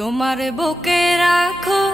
তোমার বুকে রাখো,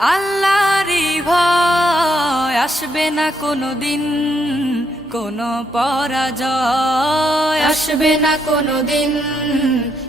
আল্লাহরই ভয়। আসবে না কোনো দিন কোনো পরাজয়। আসবে না কোনো দিন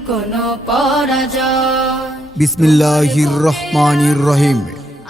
কোনো পরাজয়। বিসমিল্লাহির রহমানির রহিম।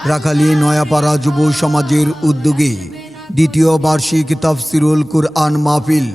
রাখালি নয়াপাড়া যুব সমাজের উদ্যোগে দ্বিতীয় বার্ষিক তাফসিরুল কুরআন মাহফিল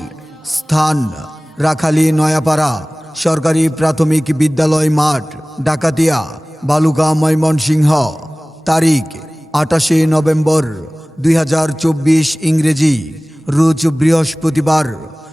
স্থান, রাখালি নয়াপাড়া। সরকারি প্রাথমিক বিদ্যালয় মাঠ, ডাকাতিয়া, বালুকা ময়মনসিংহ। তারিখ আটাশে নভেম্বর দুই হাজার চব্বিশ ইংরেজি। রোজ বৃহস্পতিবার,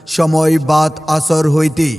সময় বাত আসর হইতে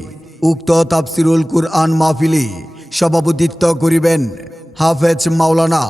উক্ত তাফসিরুল কুরআন মাহফিলে সভাপতিত্ব করিবেন হাফেজ মাওলানা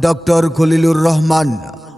ডক্টর খলিলুর রহমান,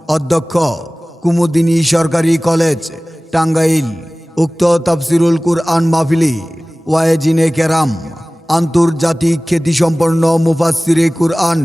অধ্যক্ষ কুমুদিনী সরকারি কলেজ, টাঙ্গাইল। উক্ত তাফসিরুল কুরআন মাহফিলে ওয়াইজিনে কেরাম, আন্তর্জাতিক খ্যাতিসম্পন্ন মুফাসসিরে কুরআন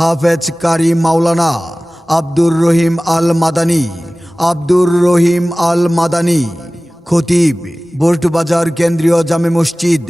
হাফেজ কারি মাওলানা আব্দুর রহিম আল মাদানি আব্দুর রহিম আল মাদানি খতিব বোর্টবাজার কেন্দ্রীয় জামে মসজিদ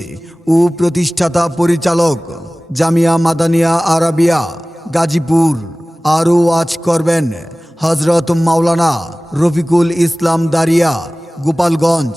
ও প্রতিষ্ঠাতা পরিচালক জামিয়া মাদানিয়া আরাবিয়া, গাজীপুর। আরও ওয়াজ করবেন হজরত মাওলানা রফিকুল ইসলাম দারিয়া, গোপালগঞ্জ।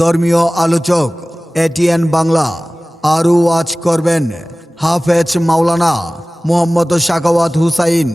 ধর্মীয় আলোচক এটিএন বাংলা। আরও ওয়াজ করবেন হাফেজ মাওলানা মোহাম্মদ শাকাওয়াত হুসাইন,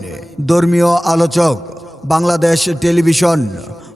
ধর্মীয় আলোচক, বাংলাদেশ টেলিভিশন,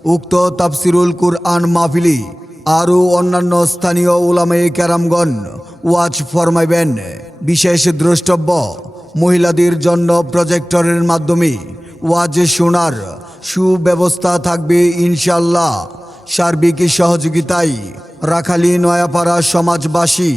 উক্ত তাফসিরুল কুরআন মাহফিলি, আরও অন্যান্য স্থানীয় উলামে ক্যারামগণ ওয়াজ ফরমাইবেন। বিশেষ দ্রষ্টব্য, মহিলাদের জন্য প্রজেক্টরের মাধ্যমে ওয়াজ শোনার সুব্যবস্থা থাকবে ইনশাল্লাহ সার্বিক সহযোগিতায় রাখালি নয়াপাড়া সমাজবাসী,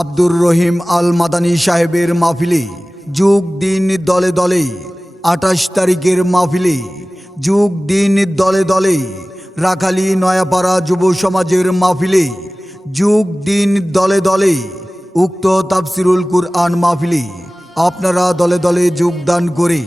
আব্দুর রহিম আল মাদানী সাহেবের মাহফিলে যুগ দিন দলে দলে, আঠাশ তারিখের মাহফিলে যুগ দিন দলে দলে, রাখালি নয়াপাড়া যুব সমাজের মাহফিলে যুগ দিন দলে দলে, উক্ত তাফসিরুল কুরআন মাহফিলে আপনারা দলে দলে যোগদান করে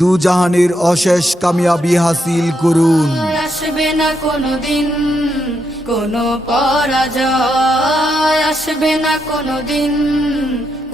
দুজাহানের অশেষ কামিয়াবি হাসিল করুন। আসবে না কোনো দিন কোনো পরাজয় আসবে না কোনো দিন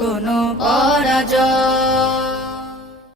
কোনো পরাজয়।